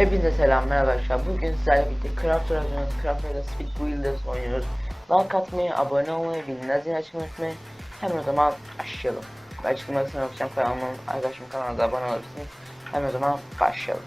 Hepinize selamlar arkadaşlar. Bugün sizlerle birlikte Craft Radiant, Craft Radiant Speed Builders oynuyoruz. Like atmayı, abone olmayı, bildirimleri zilini açmayı unutmayın. Hemen o zaman başlayalım. Ve açıklama kısmına bakacağım kanalımın arkadaşım kanalına abone olabilirsiniz. Hemen o zaman başlayalım.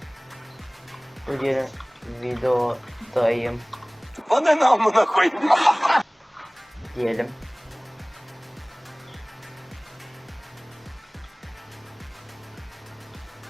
Bu diyelim videodayım Bana ne amına koyayım? diyelim.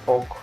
Ok.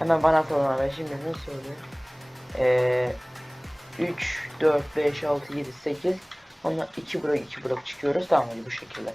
Hemen bana atalım abi. Şimdi nasıl oluyor? Ee, 3, 4, 5, 6, 7, 8. Ondan 2 blok 2 blok çıkıyoruz. Tamam hadi bu şekilde.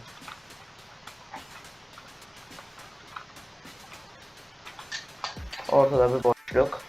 Ortada bir boşluk.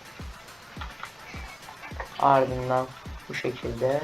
Ardından bu şekilde.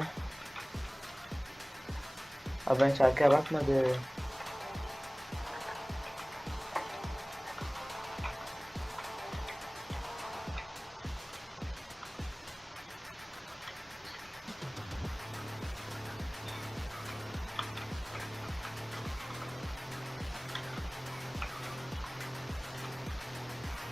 Abi ben şarkıya bakmadım.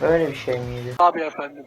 Böyle bir şey miydi? Abi efendim.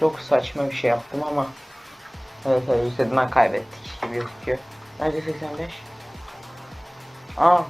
Çok saçma bir şey yaptım ama Evet evet istediğimden kaybettik gibi gözüküyor. Nerede 85? Aa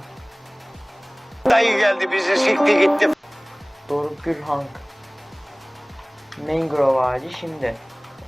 Dayı geldi bizi sikti gitti. Doruk Gülhank Mangrove ağacı şimdi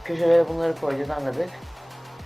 Köşelere bunları koyacağız anladık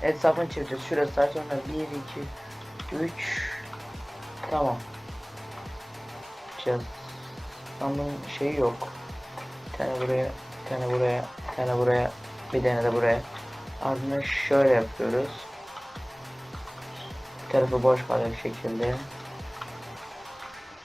Etrafını çevireceğiz şurası var sonra 1 2 3 Tamam Çiz Ama şeyi yok. Bir tane buraya Bir tane buraya Bir tane buraya Bir tane de buraya. Ardından şöyle yapıyoruz. Bir tarafı boş kalacak şekilde.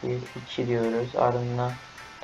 1 2 diyoruz. Ardından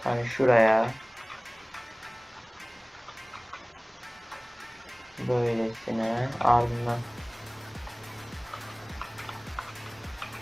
tane şuraya. Böylesine. Ardından.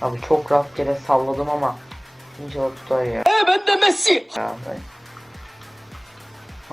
Abi çok rastgele salladım ama inşallah tutar ya. E ben de Messi. ya ben...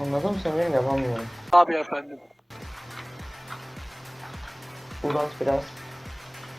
Anladım sanırım yapamıyorum. Abi efendim. Uzat biraz.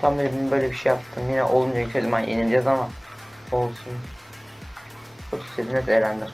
Tam böyle, böyle bir şey yaptım. Yine olmayacak şey zaman yenileceğiz ama olsun. 37 net elendim.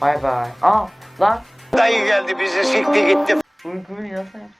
Bay bay. Aa lan. Dayı geldi bizi sikti gitti. Uykuyu nasıl yapacak?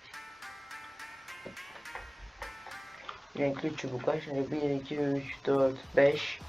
Renkli çubuklar şimdi 1, 2, 3, 4, 5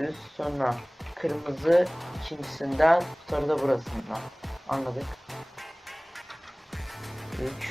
düz sonra kırmızı ikincisinden sarı da burasından. Anladık. 3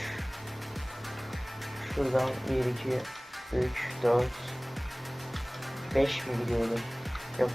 şuradan 1, 2, 3, 4 5 mi gidiyordu? Yok.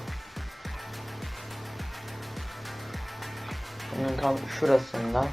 Bunun tam şurasından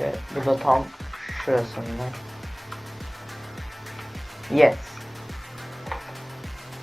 ve bu da tam şurasında. Yes.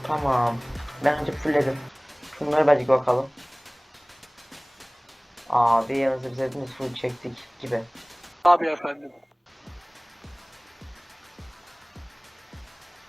Tamam. Ben önce fullledim. Şunları belki bakalım. Abi yalnız biz hepimiz full çektik gibi. Abi efendim.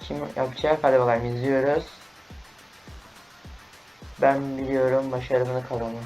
Kim yapacak? Hadi bakalım izliyoruz. Ben biliyorum başarımını kazanır.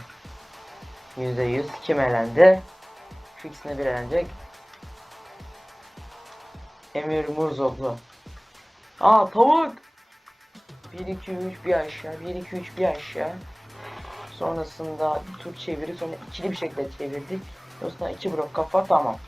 %100 kim elendi? Şu ikisine bir elenecek. Emir Murzoglu. Aa tavuk! 1 2 3 bir aşağı, 1 2 3 bir aşağı. Sonrasında bir tur çevirip sonra ikili bir şekilde çevirdik. Sonrasında iki blok kafa tamam.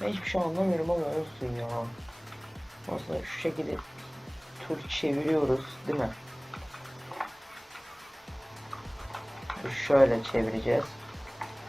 Ben hiçbir şey anlamıyorum ama olsun ya. Sonrasında şu şekilde tur çeviriyoruz değil mi? Şöyle çevireceğiz.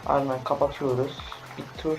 Ardından kapatıyoruz. Bir tur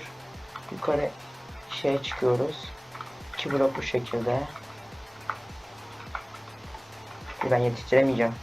yukarı şey çıkıyoruz. İki blok bu şekilde. Ben yetiştiremeyeceğim.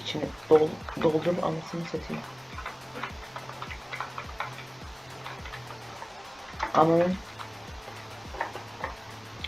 İçini dol, doldur anasını satayım. Ananın.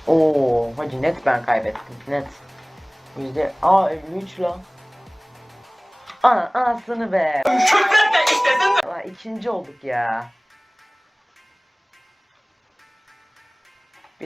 Oo, hacı net ben kaybettim. Net. Yüzde aa 53 lan. Ana anasını be. İşte sen. Aa, ikinci olduk ya.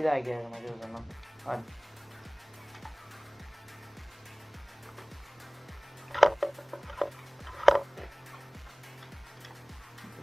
Bir daha gelelim hadi o zaman. Hadi.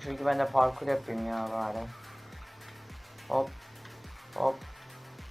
Çünkü ben de parkur yapayım ya bari. Hop. Hop.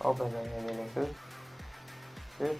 Hop böyle böyle. Hıp. Hıp.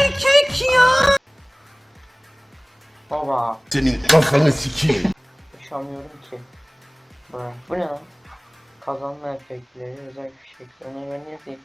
Erkek ya. Baba. Senin kafanı sikeyim. Uçamıyorum ki. Bu, bu ne lan? Kazanma efektleri, özel fişekler. Onu ben niye diyeyim?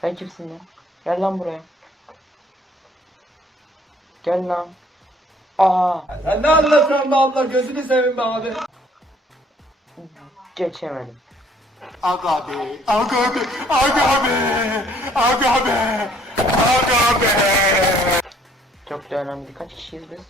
Sen kimsin lan? Gel lan buraya. Gel lan. Aa, Ya ne anlatıyorsun be abla gözünü seveyim be abi. geçemedim. Aga be, aga be, aga be, aga be, aga be. Çok da önemli. değil. Kaç kişiyiz biz?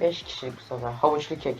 5 kişilik bu sefer. Havuçlu kek.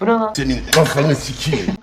Bu ne lan? Senin kafanı sikeyim.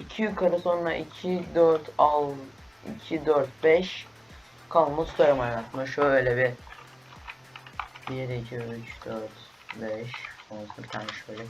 2 yukarı sonra 2 4 al 2 4 5 kalma tutarım hayatımda şöyle bir. 1 2 3 4 5 olsun bir tane şöyle.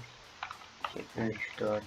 2 3 4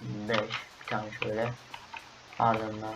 5 bir tane şöyle. Ardından.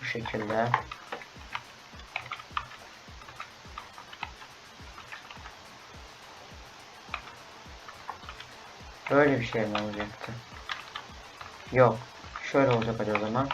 Bu şekilde Böyle bir şey mi olacaktı? Yok. Şöyle olacak hadi o zaman.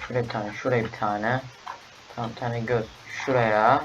Şuraya bir tane, şuraya bir tane. Tam tane göz. Şuraya.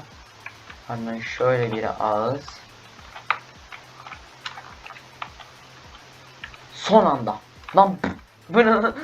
Hemen şöyle bir ağız. Son anda. Lan bu ne lan?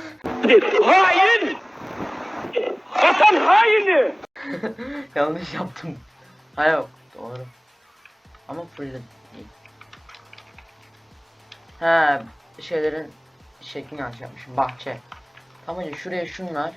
Hain! Vatan haini! Yanlış yaptım. Ha yok. Doğru. Ama full değil. Ha şeylerin şeklini yanlış yapmışım. Bahçe. Tamam önce şuraya şunlar.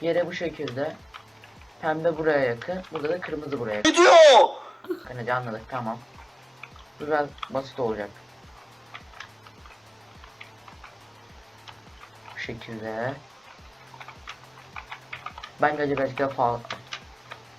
Yere bu şekilde. Pembe buraya yakın. Burada da kırmızı buraya yakın. Ne diyor? Hadi anladık tamam. Bu biraz basit olacak. Bu şekilde. Bence acaba belki de fazla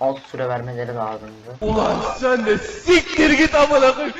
alt süre vermeleri lazımdı. Ulan sen de siktir git amına koy.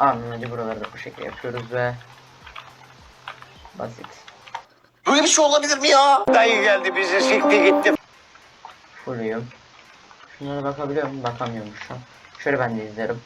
Anlayınca buraları da bu şekilde yapıyoruz ve basit. Böyle bir şey olabilir mi ya? Dayı geldi bizi sikti gitti. Fulluyum. Şunlara bakabiliyor muyum? Bakamıyormuşum. Şöyle ben de izlerim.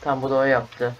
Tam bu da o yaptı.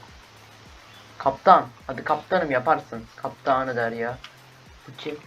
Kaptan. Hadi kaptanım yaparsın. Kaptanı der ya. Bu kim?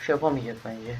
Bir şey yapamayacak bence.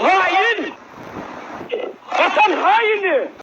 Hain! Vatan haini!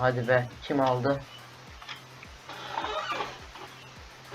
Hadi be. Kim aldı?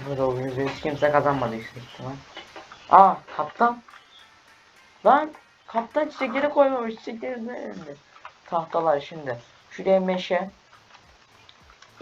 Böyle oyunu hiç kimse kazanmadı işte ihtimal. Aa kaptan. Lan kaptan çiçekleri koymamış. Çiçekleri nerede? Tahtalar şimdi. Şuraya meşe.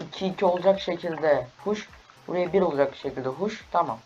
2 2 olacak şekilde huş. Buraya 1 olacak şekilde huş. Tamam.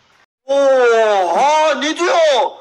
Oha ne diyor?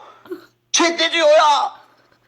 Chat ne diyor ya?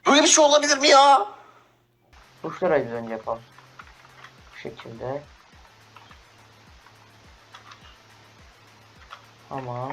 Böyle bir şey olabilir mi ya? Huşları biz önce yapalım. Şekilde. Ama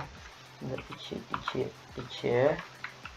2 2 2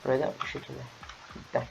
böyle bu şekilde. Bitti.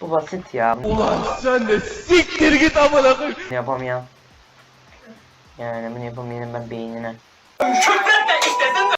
Bu basit ya. Ulan sen de siktir git amına koy. Yapamayan. Yani bunu yapamayanın ben beynine. Şükretme istedin mi?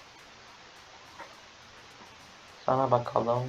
Sana bakalım.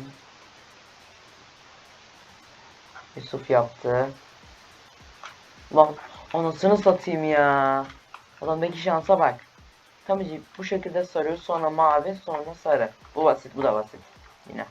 Yusuf yaptı. Lan anasını satayım ya. Adamdaki şansa bak. Tabii bu şekilde sarıyor sonra mavi sonra sarı. Bu basit bu da basit. Yine.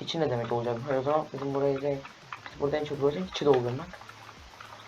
İçi ne demek olacak? Hayır, o zaman bizim burayı değil. Biz burada en çok olacak içi doldurmak.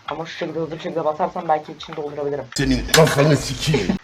Ama şu şekilde hızlı bir şekilde basarsam belki içini doldurabilirim. Senin kafanı sikeyim.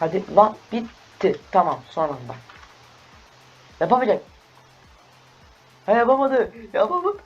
Hadi lan bitti. Tamam son anda. Yapamayacak. Ha yapamadı. Yapamadı.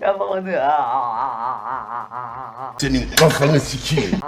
Yapamadı. Senin kafanı sikeyim.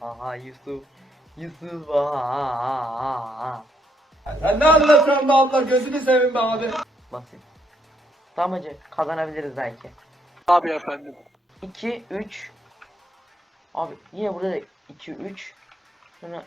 Aa, Yusuf. Yusuf aa. Sen ne anlatıyorsun be abla gözünü seveyim be abi. Basit. Tamam hacı kazanabiliriz belki. Abi efendim. 2 3 Abi yine burada da 2 3 sonra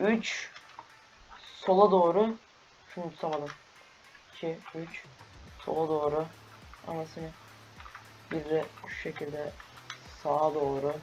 3 sola doğru. Şunu tutamadım. 2 3 sola doğru. Anasını. Bir de şu şekilde sağa doğru.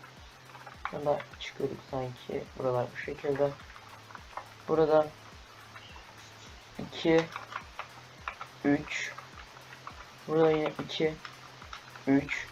Sonra çıkıyorduk sanki. Buralar bu şekilde. Burada 2 3 burada yine 2 3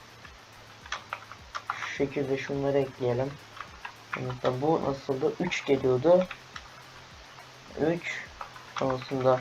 şu şekilde şunları ekleyelim. Mesela bu nasıldı? 3 geliyordu. 3 sonrasında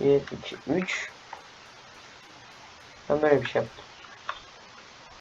1 2 3 Ben böyle bir şey yaptım.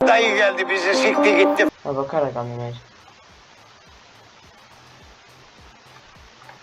Dayı geldi bizi sikti gitti. Ha bakarak anlamaya çalıştım.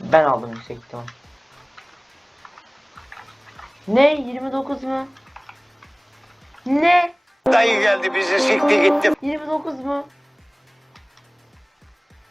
Ben aldım yüksek ihtimal. Ne? 29 mu? Ne? Dayı geldi bizi sikti gitti. 29 mu?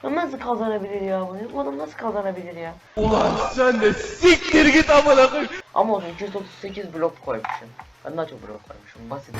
Ya nasıl kazanabilir ya bunu? Bu adam nasıl kazanabilir ya? Ulan sen de siktir git amına koyayım. Ama onu 238 blok koymuşum. Ben daha çok blok koymuşum. Basit.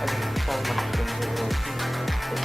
Hadi.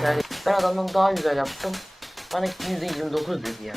Yani ben adamdan daha güzel yaptım. Bana %29 dedi ya.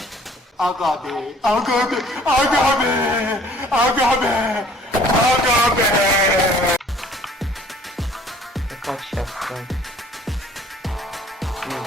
Aga be, aga be, aga be, aga be, aga be. Ne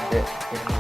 kaç yaptım?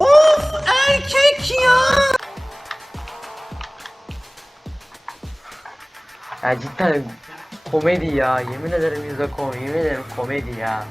%29. Ya cidden komedi ya. Yemin ederim yüzde kom. Yemin ederim komedi ya.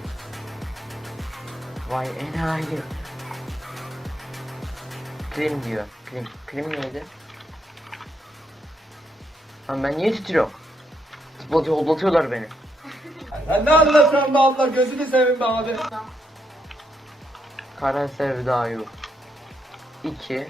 Vay enayi. Klim diyor. Klim. Klim neydi? Lan ben niye titriyorum? Zıplatıyor, hoplatıyorlar beni. Sen ne anlatıyorsun be abla gözünü seveyim be abi. Kara sevda yok. 2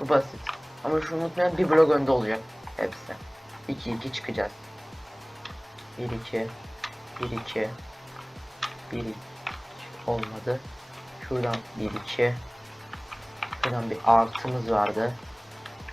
Bu basit. Ama şunu unutmayalım bir blok önde olacak. Hepsi. 2 2 çıkacağız. 1 2 1 2 1 2 olmadı. Şuradan 1 2 Şuradan bir artımız vardı.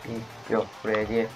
Bir, yok buraya değil.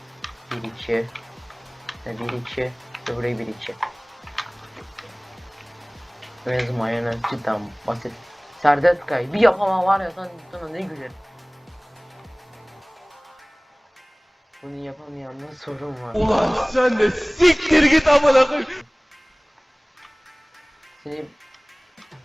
1 2 1 2 ve buraya 1 2 Mezun mayonez cidden basit. Serdar Kay bir yapamam var ya sen sana ne gülerim. Bunu yapamayanın sorun var. Ulan sen de siktir git amına koyayım. Seni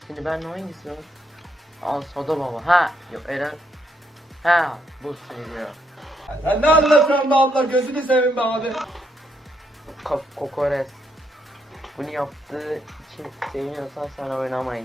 seni ben hangisi var? Al Soda Baba. Ha yok Eren. Ha bu seni diyor. Sen ne anlatıyorsun be abla gözünü seveyim be abi. Kap Kokores. Bunu yaptığı için seviniyorsan sen oynama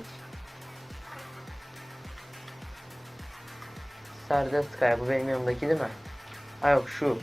Serdar Kaya bu benim yanımdaki değil mi? Ha yok şu.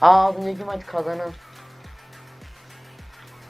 Aa önceki maç kazanan.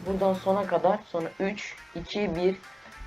Buradan sona kadar sonra 3, 2, 1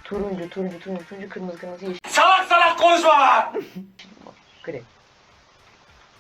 turuncu, turuncu, turuncu, turuncu, kırmızı, kırmızı, yeşil. Salak salak konuşma lan. Gri.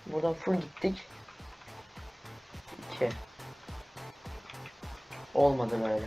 Buradan full gittik. 2. Olmadı böyle.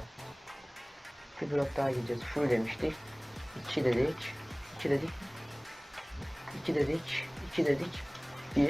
Bir blok daha gideceğiz. Full demiştik. 2 dedik. 2 dedik. 2 dedik. 2 dedik. 1.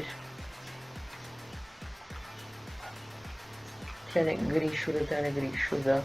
Bir tane gri şurada, bir tane gri şurada.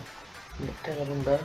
Bir tane bunda.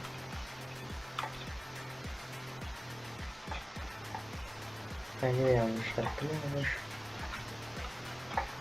Bence de yanlış yaptım ama boş.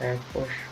Evet boş.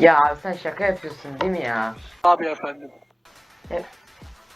Ya abi sen şaka yapıyorsun değil mi ya? Abi efendim.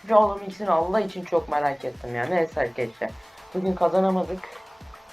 Şu oğlum ikisini Allah için çok merak ettim ya. Neyse arkadaşlar. Bugün kazanamadık.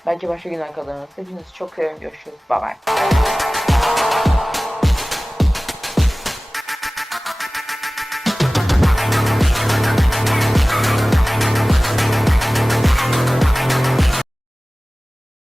Belki başka günler kazanırız. Hepinizi çok seviyorum. Görüşürüz. Bye bye.